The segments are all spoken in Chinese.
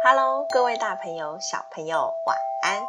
Hello，各位大朋友、小朋友，晚安！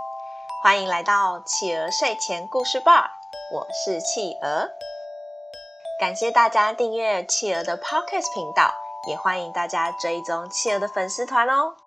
欢迎来到企鹅睡前故事吧，我是企鹅。感谢大家订阅企鹅的 Podcast 频道，也欢迎大家追踪企鹅的粉丝团哦。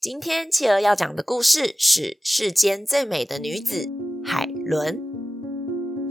今天企鹅要讲的故事是世间最美的女子海伦。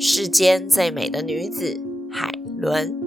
世间最美的女子海伦。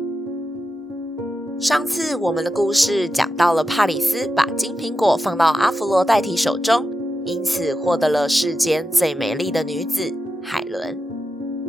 上次我们的故事讲到了帕里斯把金苹果放到阿芙罗代替手中，因此获得了世间最美丽的女子海伦。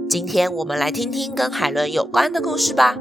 今天我们来听听跟海伦有关的故事吧。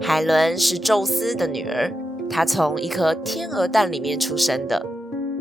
海伦是宙斯的女儿，她从一颗天鹅蛋里面出生的，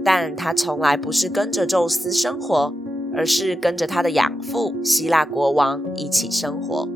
但她从来不是跟着宙斯生活。而是跟着她的养父希腊国王一起生活。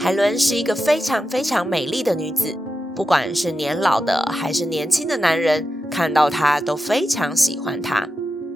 海伦是一个非常非常美丽的女子，不管是年老的还是年轻的男人，看到她都非常喜欢她。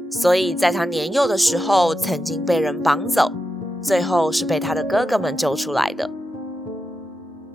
所以在她年幼的时候，曾经被人绑走，最后是被她的哥哥们救出来的。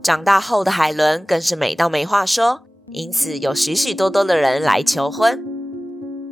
长大后的海伦更是美到没话说，因此有许许多多的人来求婚。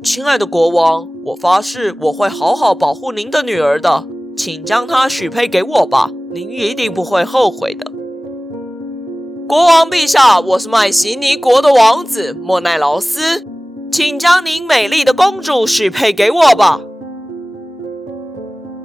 亲爱的国王，我发誓我会好好保护您的女儿的，请将她许配给我吧，您一定不会后悔的。国王陛下，我是麦西尼国的王子莫奈劳斯，请将您美丽的公主许配给我吧。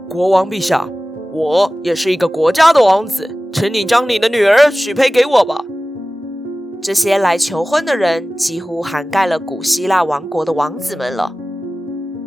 国王陛下，我也是一个国家的王子，请你将你的女儿许配给我吧。这些来求婚的人几乎涵盖了古希腊王国的王子们了。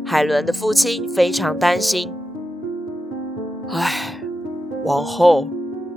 海伦的父亲非常担心。唉，王后，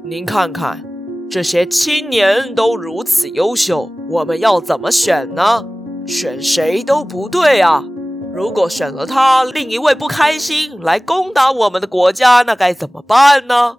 您看看，这些青年都如此优秀，我们要怎么选呢？选谁都不对啊！如果选了他，另一位不开心来攻打我们的国家，那该怎么办呢？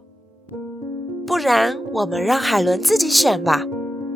不然，我们让海伦自己选吧。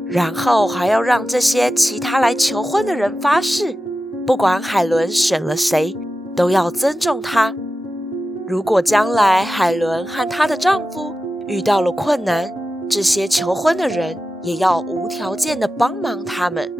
然后还要让这些其他来求婚的人发誓，不管海伦选了谁，都要尊重她。如果将来海伦和她的丈夫遇到了困难，这些求婚的人也要无条件的帮忙他们。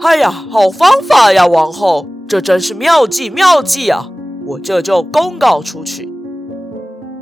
哎呀，好方法呀，王后，这真是妙计妙计啊！我这就公告出去。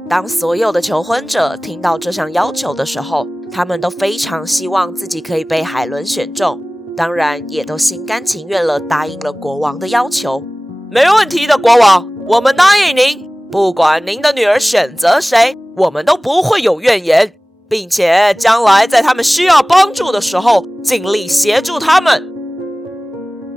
当所有的求婚者听到这项要求的时候，他们都非常希望自己可以被海伦选中，当然也都心甘情愿了，答应了国王的要求。没问题的，国王，我们答应您，不管您的女儿选择谁，我们都不会有怨言，并且将来在他们需要帮助的时候，尽力协助他们。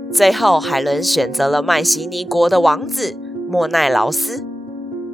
最后，海伦选择了麦西尼国的王子莫奈劳斯。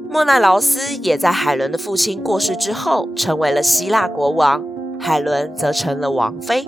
莫奈劳斯也在海伦的父亲过世之后，成为了希腊国王。海伦则成了王妃。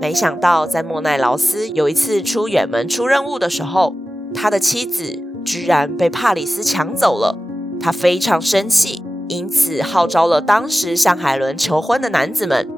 没想到，在莫奈劳斯有一次出远门出任务的时候，他的妻子居然被帕里斯抢走了。他非常生气，因此号召了当时向海伦求婚的男子们：“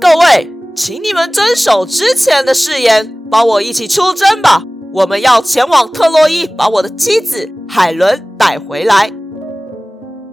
各位，请你们遵守之前的誓言，帮我一起出征吧！我们要前往特洛伊，把我的妻子海伦带回来。”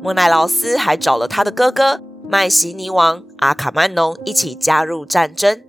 莫奈劳斯还找了他的哥哥。麦西尼王阿卡曼农一起加入战争，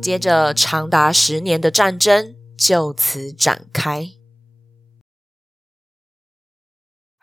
接着长达十年的战争就此展开。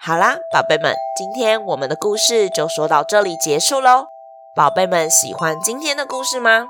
好啦，宝贝们，今天我们的故事就说到这里结束喽。宝贝们喜欢今天的故事吗？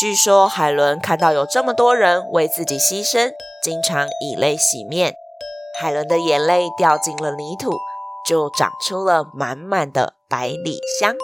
据说海伦看到有这么多人为自己牺牲，经常以泪洗面，海伦的眼泪掉进了泥土。就长出了满满的百里香，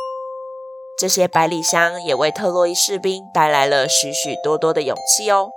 这些百里香也为特洛伊士兵带来了许许多多的勇气哦。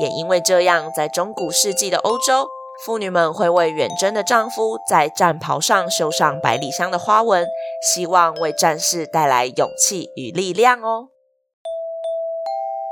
也因为这样，在中古世纪的欧洲，妇女们会为远征的丈夫在战袍上绣上百里香的花纹，希望为战士带来勇气与力量哦。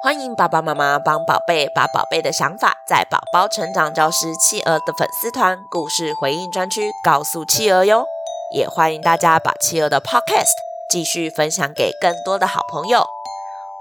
欢迎爸爸妈妈帮宝贝把宝贝的想法在宝宝成长教室企鹅的粉丝团故事回应专区告诉企鹅哟，也欢迎大家把企鹅的 podcast 继续分享给更多的好朋友。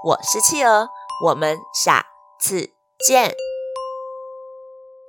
我是企鹅，我们下次见，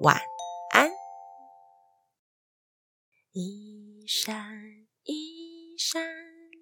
晚。一闪一闪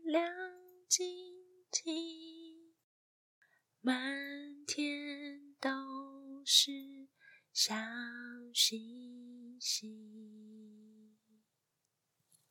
亮晶晶，满天都是小星星。